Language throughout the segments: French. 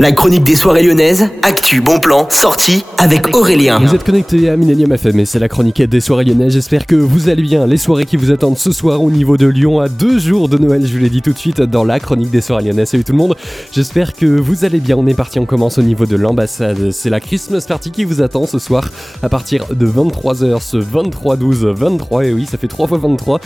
La chronique des soirées lyonnaises, actu, bon plan, sortie avec Aurélien. Vous êtes connecté à Millennium FM et c'est la chronique des soirées lyonnaises. J'espère que vous allez bien. Les soirées qui vous attendent ce soir au niveau de Lyon à deux jours de Noël, je vous l'ai dit tout de suite dans la chronique des soirées lyonnaises. Salut tout le monde. J'espère que vous allez bien. On est parti, on commence au niveau de l'ambassade. C'est la Christmas Party qui vous attend ce soir à partir de 23h, ce 23, 12, 23. Et oui, ça fait 3 fois 23.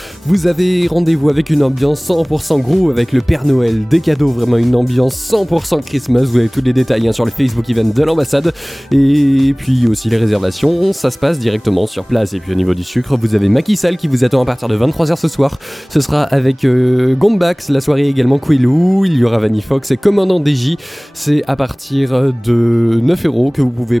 Vous avez rendez-vous avec une ambiance 100% gros avec le Père Noël, des cadeaux, vraiment une ambiance 100% Christmas vous avez tous les détails hein, sur le Facebook event de l'ambassade. Et puis aussi les réservations, ça se passe directement sur place. Et puis au niveau du sucre, vous avez Makisal qui vous attend à partir de 23h ce soir. Ce sera avec euh, Gombax, la soirée également Quilou, il y aura Vanny Fox et Commandant DJ. C'est à partir de 9 euros que vous pouvez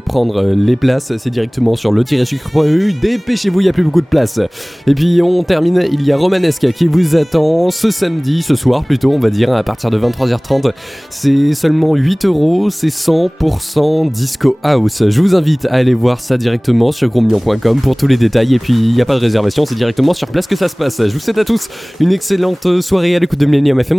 prendre les places. C'est directement sur le-sucre.eu. Dépêchez-vous, il n'y a plus beaucoup de place. Et puis on termine, il y a Romanesque qui vous attend ce samedi, ce soir plutôt, on va dire, à partir de 23h30. C'est seulement 8 euros, c'est 100% disco house. Je vous invite à aller voir ça directement sur grombion.com pour tous les détails. Et puis, il n'y a pas de réservation, c'est directement sur place que ça se passe. Je vous souhaite à tous une excellente soirée à l'écoute de Millennium FM.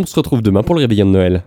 On se retrouve demain pour le réveillon de Noël.